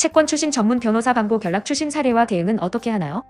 채권 추심 전문 변호사 반복 연락 추심 사례와 대응은 어떻게 하나요?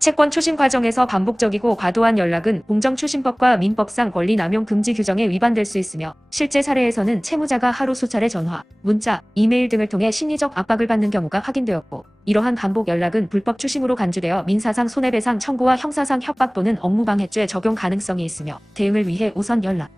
채권 추심 과정에서 반복적이고 과도한 연락은 공정추심법과 민법상 권리남용 금지 규정에 위반될 수 있으며 실제 사례에서는 채무자가 하루 수차례 전화, 문자, 이메일 등을 통해 심리적 압박을 받는 경우가 확인되었고 이러한 반복 연락은 불법 추심으로 간주되어 민사상 손해배상 청구와 형사상 협박 또는 업무방해죄 적용 가능성이 있으며 대응을 위해 우선 연락,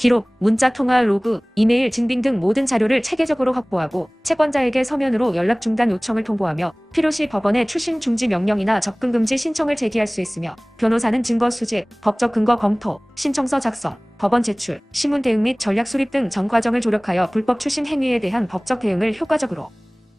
기록, 문자 통화 로그, 이메일 증빙 등 모든 자료를 체계적으로 확보하고 채권자에게 서면으로 연락 중단 요청을 통보하며 필요시 법원에 추심 중지 명령이나 접근 금지 신청을 제기할 수 있으며 변호사는 증거 수집, 법적 근거 검토, 신청서 작성, 법원 제출, 신문 대응 및 전략 수립 등 전 과정을 조력하여 불법 추심 행위에 대한 법적 대응을 효과적으로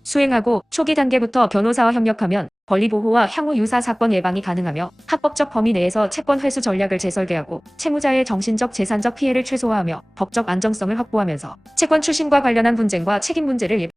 수행하고 초기 단계부터 변호사와 협력하면 권리 보호와 향후 유사 사건 예방이 가능하며 합법적 범위 내에서 채권 회수 전략을 재설계하고 채무자의 정신적 재산적 피해를 최소화하며 법적 안정성을 확보하면서 채권 출신과 관련한 분쟁과 책임 문제를